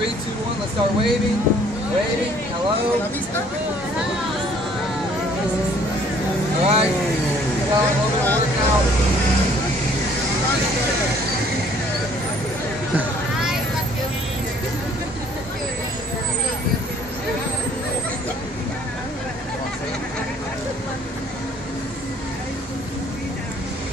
three, two, one. Let's start waving. Waving. Hello.